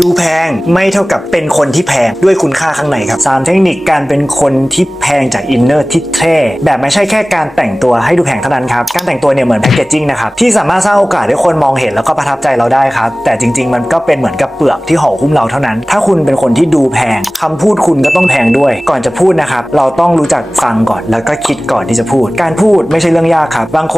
ดูแพงไม่เท่ากับเป็นคนที่แพงด้วยคุณค่าข้างในครับสามเทคนิคการเป็นคนที่แพงจากอินเนอร์ที่เท่แบบไม่ใช่แค่การแต่งตัวให้ดูแพงเท่านั้นครับ การแต่งตัวเนี่ยเหมือนแพคเกจจิ้งนะครับ ที่สามารถสร้างโอกาสให้คนมองเห็นแล้วก็ประทับใจเราได้ครับ แต่จริง ๆ มันก็เป็นเหมือนกับเปลือกที่ห่อหุ้มเราเท่านั้น ถ้าคุณเป็นคนที่ดูแพงคำพูดคุณก็ต้องแพงด้วย ก่อนจะพูดนะครับเราต้องรู้จักฟังก่อนแล้วก็คิดก่อนที่จะพูด การพูดไม่ใช่เรื่องยากครับบางค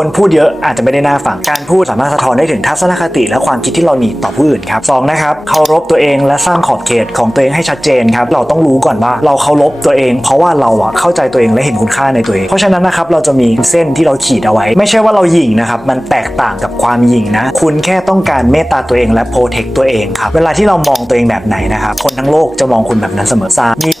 นพูดเยอะอาจจะไม่ได้น่าฟังการพูดสามารถสะท้อนได้ถึงทัศนคติ และความคิดที่เรามีต่อผู้อื่นครับสองนะครับเคารพตัวเองและสร้างขอบเขตของตัวเองให้ชัดเจนครับเราต้องรู้ก่อนว่าเราเคารพตัวเอง เพราะว่าเราอะเข้าใจตัวเองและเห็นคุณค่าในตัวเองเพราะฉะนั้นนะครับเราจะมีเส้นที่เราขีดเอาไว้ ไม่ใช่ว่าเราหยิ่งนะครับมันแตกต่างกับความหยิ่งนะคุณแค่ต้องการเมตตาตัวเองและโปรเทคตัวเองครับเวลาที่เรามองตัวเองแบบไหนนะครับคนทั้งโลกจะมองคุณแบบนั้นเสมอสามมีเ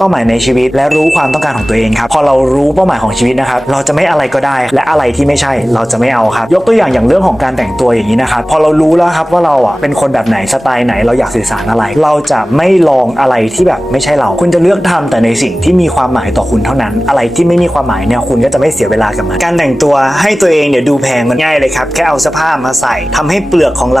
ป้าหมายในชีวิต และรู้ความต้องการของตัวเองครับพอเรารู้เป้าหมายของชีวิตนะครับเราจะไม่อะไรก็ได้ และอะไรที่ไม่ใช่เราจะไม่เอาครับ ยกตัวอย่างอย่างเรื่องของการแต่งตัวอย่างนี้นะครับพอเรารู้แล้วครับว่าเราอะเป็นคนแบบไหนสไตล์ไหนเราอยากสื่อสารอะไร เราจะไม่ลองอะไรที่แบบไม่ใช่เรา คุณจะเลือกทำแต่ในสิ่งที่มีความหมายต่อคุณเท่านั้น อะไรที่ไม่มีความหมายเนี่ยคุณก็จะไม่เสียเวลากับมัน การแต่งตัวให้ตัวเองเนี่ยดูแพงมันง่ายเลยครับ แค่เอาเสื้อผ้ามาใส่ทำให้เปลือกของเร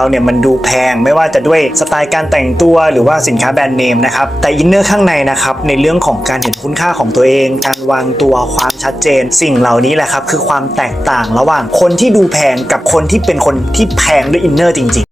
าเนี่ยมันดูแพง ไม่ว่าจะด้วยสไตล์การแต่งตัวหรือว่าสินค้าแบรนด์เนมนะครับ แต่อินเนอร์ข้างในนะครับ ในเรื่องของการเห็นคุณค่าของตัวเอง การวางตัวความชัดเจน สิ่งเหล่านี้แหละครับคือความแตกต่างระหว่างคนที่ดูแพงกับคนที่เป็นคนที่แพงด้วยอินเนอร์จริง ๆ